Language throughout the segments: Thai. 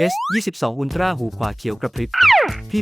S 22 Ultra หูขวาเขียวกระพริบ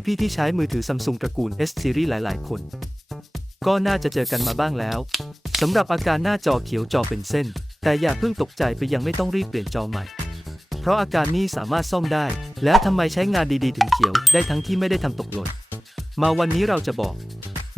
พี่ๆที่ใช้มือถือ Samsung ตระกูล S Series หลายๆ คน ก็น่าจะเจอกันมาบ้างแล้วสำหรับอาการหน้าจอเขียวจอเป็นเส้น แต่อย่าเพิ่งตกใจไปยังไม่ต้องรีบเปลี่ยนจอใหม่ เพราะอาการนี้สามารถซ่อมได้ แล้วทำไมใช้งานดีๆ ถึงเขียวได้ทั้งที่ไม่ได้ทำตกหล่นมาวันนี้เราจะบอก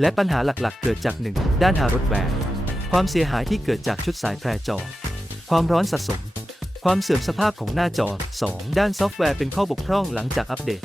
และปัญหาหลักๆ เกิดจาก 1. ด้านฮาร์ดแวร์ความเสียหายที่เกิดจากชุดสายแพร่จอ ความร้อนสะสม ความเสื่อมสภาพของหน้าจอ 2. ด้านซอฟต์แวร์เป็นข้อบกพร่องหลังจากอัปเดต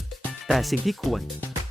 แต่สิ่งที่ควร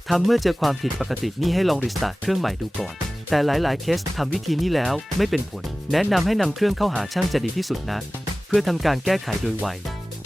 ทำเมื่อเจอความผิดปกตินี่ให้ลองรีสตาร์ทเครื่องใหม่ดูก่อน แต่หลายๆ เคสทำวิธีนี้แล้วไม่เป็นผล แนะนำให้นำเครื่องเข้าหาช่างจะดีที่สุดนะ เพื่อทำการแก้ไขโดยไว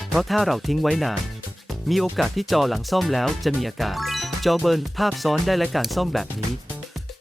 เพราะถ้าเราทิ้งไว้นาน มีโอกาสที่จอหลังซ่อมแล้วจะมีอาการ จอเบิร์นภาพซ้อนได้และการซ่อมแบบนี้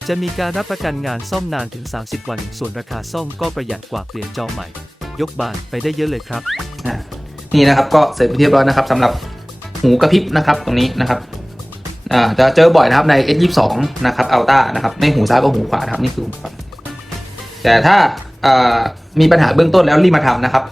จะมีการรับประกันงานซ่อมนานถึง 30 วัน ส่วนราคาซ่อมก็ประหยัดกว่าเปลี่ยนจอใหม่ ยกบานไปได้เยอะเลยครับ นี่นะครับก็เสร็จทีเรียบร้อยนะครับสำหรับหูกระพริบนะครับตรงนี้นะครับจะเจอบ่อยนะครับใน S22 นะครับอัลต้านะครับไม่หูซ้ายก็หูขวานะครับนี่คือหูขวาแต่ถ้ามีปัญหาเบื้องต้นแล้วรีบมาทำนะครับ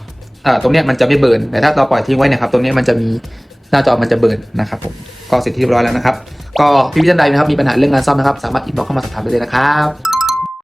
ตรงนี้มันจะไม่เบิร์นแต่ถ้าเราปล่อยทิ้งไว้นะครับ ตรงนี้มันจะมีหน้าจอมันจะเบิร์นนะครับผมก็เสร็จที่เรียบร้อยแล้วนะครับ ก็พี่พี่ท่านใดนะครับมีปัญหาเรื่องงานซ่อมนะครับ สามารถอินบ็อกเข้ามาสอบถามได้เลยนะครับ